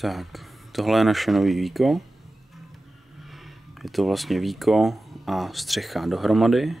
Tak, tohle je naše nový víko. Je to vlastně víko a střecha dohromady.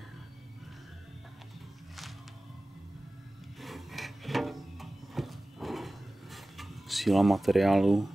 Síla materiálu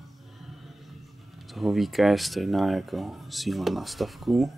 toho víka je stejná jako síla nastavků,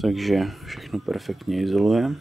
takže všechno perfektně izoluje.